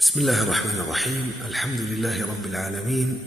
بسم الله الرحمن الرحيم. الحمد لله رب العالمين.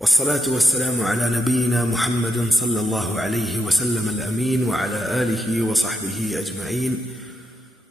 والصلاة والسلام على نبينا محمد صلى الله عليه وسلم الأمين وعلى آله وصحبه أجمعين.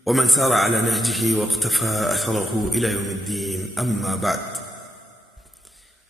ومن سار على نهجه واقتفى أثره إلى يوم الدين. أما بعد.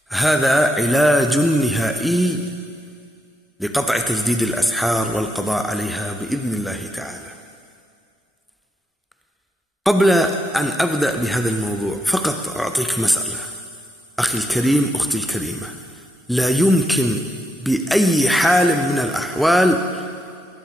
هذا علاج نهائي لقطع تجديد الأسحار والقضاء عليها بإذن الله تعالى. قبل أن أبدأ بهذا الموضوع فقط أعطيك مسألة. أخي الكريم أختي الكريمة لا يمكن بأي حال من الأحوال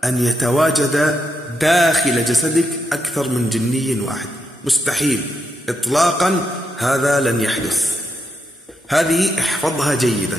أن يتواجد داخل جسدك أكثر من جني واحد. مستحيل. إطلاقا هذا لن يحدث. هذه احفظها جيدا.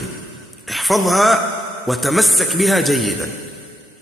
احفظها وتمسك بها جيدا.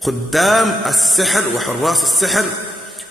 خدام السحر وحراس السحر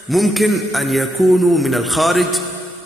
ممكن أن يكونوا من الخارج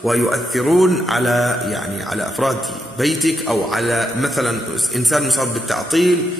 ويؤثرون على يعني على أفراد بيتك أو على مثلا إنسان مصاب بالتعطيل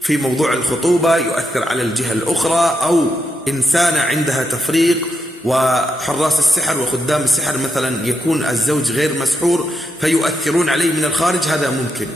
في موضوع الخطوبة يؤثر على الجهة الأخرى أو إنسانة عندها تفريق وحراس السحر وخدام السحر مثلا يكون الزوج غير مسحور فيؤثرون عليه من الخارج هذا ممكن.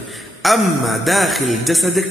أما داخل جسدك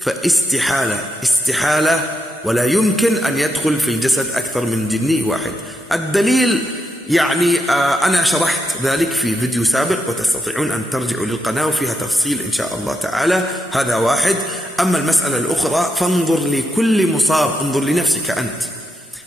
فاستحالة استحالة ولا يمكن أن يدخل في الجسد أكثر من جني واحد. الدليل يعني أنا شرحت ذلك في فيديو سابق وتستطيعون أن ترجعوا للقناة وفيها تفصيل إن شاء الله تعالى. هذا واحد. أما المسألة الأخرى فانظر لكل مصاب انظر لنفسك أنت.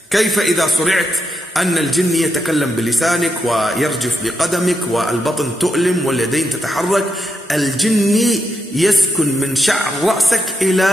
كيف إذا صرعت أن الجن يتكلم بلسانك ويرجف بقدمك والبطن تؤلم واليدين تتحرك الجن يسكن من شعر رأسك إلى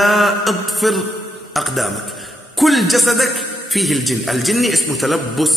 أظفر أقدامك. كل جسدك فيه الجن. الجن اسمه تلبس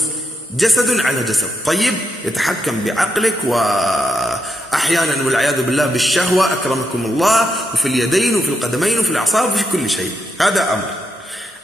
جسد على جسد. طيب يتحكم بعقلك وأحيانا والعياذ بالله بالشهوة أكرمكم الله وفي اليدين وفي القدمين وفي الأعصاب وفي كل شيء. هذا أمر.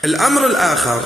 الأمر الآخر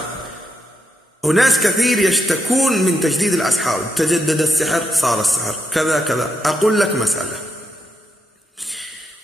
وناس كثير يشتكون من تجديد الأسحار. تجدد السحر صار السحر. كذا كذا. أقول لك مسألة.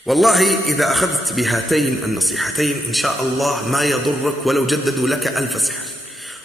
والله إذا أخذت بهاتين النصيحتين إن شاء الله ما يضرك ولو جددوا لك ألف سحر.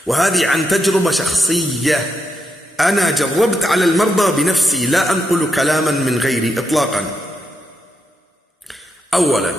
وهذه عن تجربة شخصية. أنا جربت على المرضى بنفسي لا أنقل كلاما من غيري إطلاقا. أولا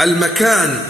المكان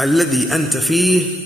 الذي أنت فيه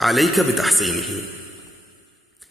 عليك بتحصينه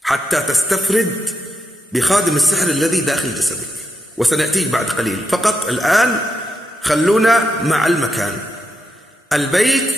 حتى تستفرد بخادم السحر الذي داخل جسدك. وسنأتيك بعد قليل. فقط الآن خلونا مع المكان. البيت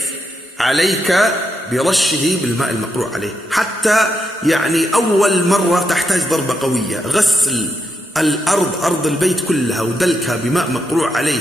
عليك برشه بالماء المقروع عليه. حتى يعني أول مرة تحتاج ضربة قوية. غسل الأرض أرض البيت كلها ودلكها بماء مقروع عليه.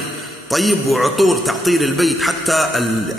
طيب وعطور تعطير البيت حتى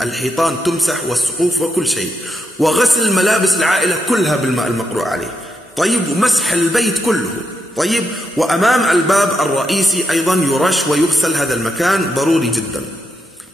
الحيطان تمسح والسقوف وكل شيء. وغسل ملابس العائلة كلها بالماء المقروع عليه. طيب ومسح البيت كله. طيب وأمام الباب الرئيسي أيضا يرش ويغسل هذا المكان ضروري جدا.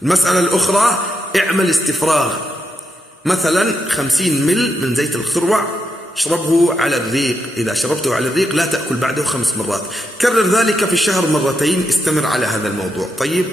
المسألة الأخرى اعمل استفراغ. مثلا خمسين مل من زيت الخروع اشربه على الريق. إذا شربته على الريق لا تأكل بعده خمس مرات. كرر ذلك في الشهر مرتين استمر على هذا الموضوع. طيب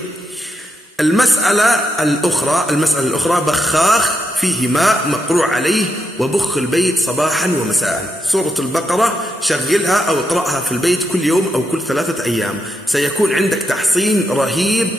المسألة الأخرى المسألة الأخرى بخاخ فيه ماء مقروع عليه وبخ البيت صباحا ومساء. سورة البقرة شغلها أو اقرأها في البيت كل يوم أو كل ثلاثة أيام. سيكون عندك تحصين رهيب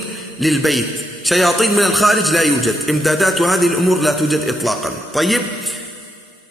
للبيت. شياطين من الخارج لا يوجد. إمدادات وهذه الأمور لا توجد إطلاقا. طيب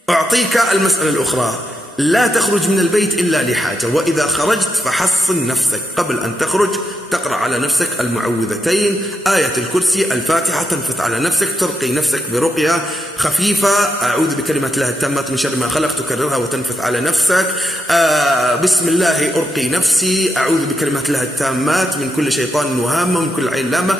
أعطيك المسألة الأخرى. لا تخرج من البيت إلا لحاجة وإذا خرجت فحصن نفسك قبل أن تخرج تقرأ على نفسك المعوذتين. آية الكرسي الفاتحة تنفث على نفسك ترقي نفسك برقية خفيفة. أعوذ بكلمة الله التامات من شر ما خلق تكررها وتنفث على نفسك. آه بسم الله أرقي نفسي. أعوذ بكلمة الله التامات من كل شيطان وهامة من كل عين لامة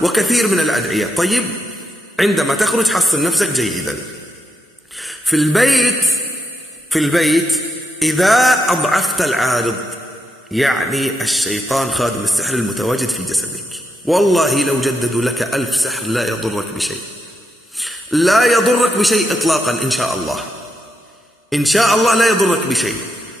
وكثير من الأدعية. طيب عندما تخرج حصن نفسك جيدا. في البيت في البيت إذا أضعفت العارض يعني الشيطان خادم السحر المتواجد في جسدك. والله لو جددوا لك ألف سحر لا يضرك بشيء. لا يضرك بشيء إطلاقا إن شاء الله. إن شاء الله لا يضرك بشيء.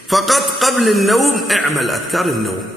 فقط قبل النوم اعمل أذكار النوم.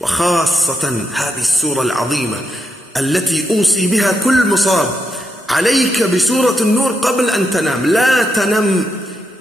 وخاصة هذه السورة العظيمة التي أوصي بها كل مصاب. عليك بسورة النور قبل أن تنام. لا تنم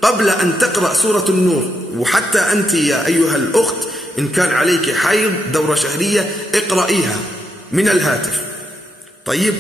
قبل أن تقرأ سورة النور. وحتى أنت يا أيها الأخت إن كان عليك حيض دورة شهرية اقرأيها من الهاتف. طيب؟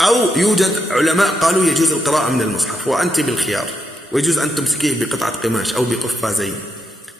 أو يوجد علماء قالوا يجوز القراءة من المصحف وأنت بالخيار. ويجوز أن تمسكيه بقطعة قماش أو بقفازين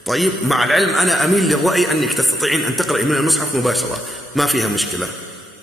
طيب؟ مع العلم أنا أميل للرأي أنك تستطيعين أن تقرأي من المصحف مباشرة. ما فيها مشكلة.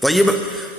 طيب؟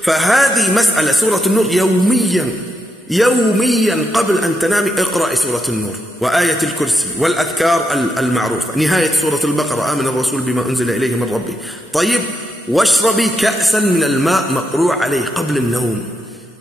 فهذه مسألة سورة النور يوميا. يوميا قبل أن تنامي اقرأي سورة النور وآية الكرسي والأذكار المعروفة نهاية سورة البقرة آمن الرسول بما أنزل إليه من ربه. طيب واشربي كأسا من الماء مقروع عليه قبل النوم.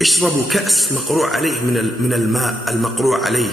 اشربوا كأس مقروع عليه من من الماء المقروع عليه.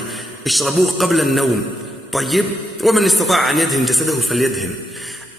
اشربوه قبل النوم. طيب ومن استطاع أن يدهن جسده فليدهن.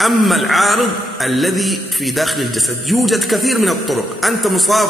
أما العارض الذي في داخل الجسد يوجد كثير من الطرق. أنت مصاب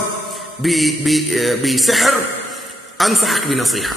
بسحر أنصحك بنصيحة.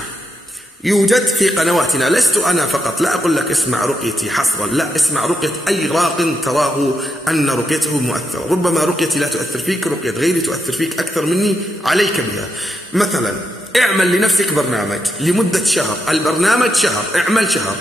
يوجد في قنواتنا لست أنا فقط لا أقول لك اسمع رقيتي حصرا لا اسمع رقية أي راق تراه أن رقيته مؤثرة. ربما رقيتي لا تؤثر فيك رقية غيري تؤثر فيك أكثر مني عليك بها. مثلا اعمل لنفسك برنامج لمدة شهر. البرنامج شهر اعمل شهر.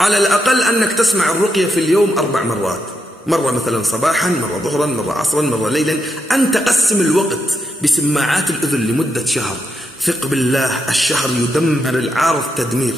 على الأقل أنك تسمع الرقية في اليوم أربع مرات. مرة مثلا صباحا مرة ظهرا مرة عصرا مرة ليلا. أن تقسم الوقت بسماعات الأذن لمدة شهر. ثق بالله الشهر يدمر العارض تدمير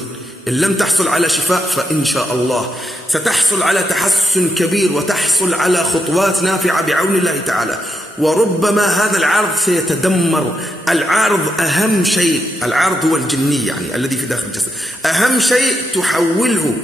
إن لم تحصل على شفاء فإن شاء الله. ستحصل على تحسن كبير وتحصل على خطوات نافعة بعون الله تعالى. وربما هذا العارض سيتدمر. العارض أهم شيء. العارض هو الجني يعني الذي في داخل الجسد. أهم شيء تحوله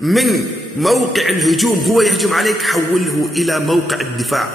من موقع الهجوم هو يهجم عليك حوله إلى موقع الدفاع.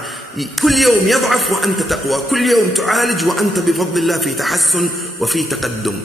كل يوم يضعف وأنت تقوى كل يوم تعالج وأنت بفضل الله في تحسن وفي تقدم.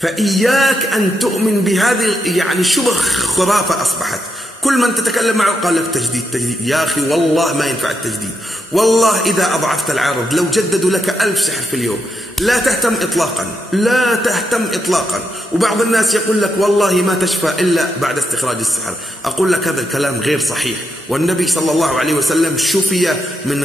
فإياك أن تؤمن بهذه يعني شبه خرافة أصبحت. كل من تتكلم معه قال لك تجديد تجديد. يا أخي والله ما ينفع التجديد. والله إذا أضعفت العرض لو جددوا لك ألف سحر في اليوم. لا تهتم إطلاقا. لا تهتم إطلاقا. وبعض الناس يقول لك والله ما تشفى إلا بعد استخراج السحر. أقول لك هذا الكلام غير صحيح. والنبي صلى الله عليه وسلم شفي من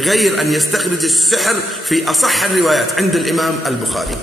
غير أن يستخرج السحر في أصح الروايات عند الإمام البخاري.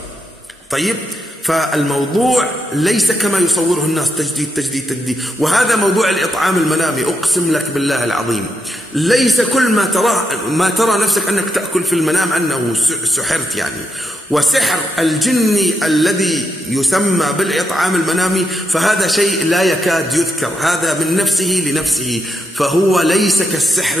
طيب فالموضوع ليس كما يصوره الناس تجديد تجديد تجديد. وهذا موضوع الإطعام المنامي أقسم لك بالله العظيم. ليس كل ما ترى ما ترى نفسك أنك تأكل في المنام أنه سحرت يعني. وسحر الجني الذي يسمى بالإطعام المنامي فهذا شيء لا يكاد يذكر. هذا من نفسه لنفسه. فهو ليس كالسحر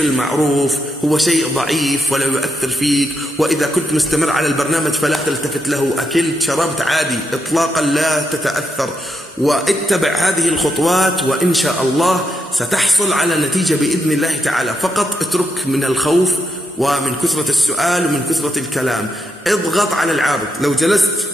المعروف هو شيء ضعيف ولا يؤثر فيك. وإذا كنت مستمر على البرنامج فلا تلتفت له. أكلت شربت عادي إطلاقا لا تتأثر. واتبع هذه الخطوات وإن شاء الله ستحصل على نتيجة بإذن الله تعالى. فقط اترك من الخوف ومن كثرة السؤال ومن كثرة الكلام. اضغط على العارض لو جلست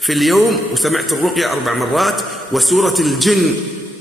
في اليوم وسمعت الرقية أربع مرات وسورة الجن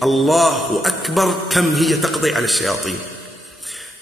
الله أكبر كم هي تقضي على الشياطين.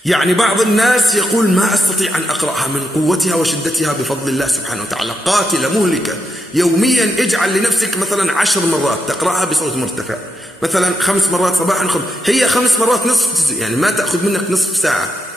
يعني بعض الناس يقول ما أستطيع أن أقرأها من قوتها وشدتها بفضل الله سبحانه وتعالى. قاتلة مهلكة يوميا اجعل لنفسك مثلا عشر مرات تقرأها بصوت مرتفع. مثلا خمس مرات صباحا خمس هي خمس مرات نصف يعني ما تأخذ منك نصف ساعة.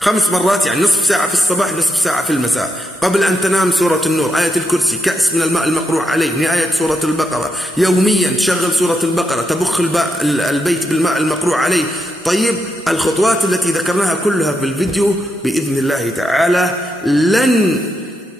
خمس مرات يعني نصف ساعة في الصباح نصف ساعة في المساء. قبل أن تنام سورة النور آية الكرسي كأس من الماء المقروع عليه نهاية سورة البقرة. يوميا تشغل سورة البقرة تبخ البيت بالماء المقروع عليه. طيب الخطوات التي ذكرناها كلها في الفيديو بإذن الله تعالى لن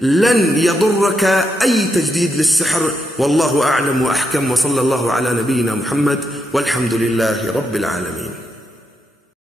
لن يضرك أي تجديد للسحر. والله أعلم وأحكم وصلى الله على نبينا محمد والحمد لله رب العالمين.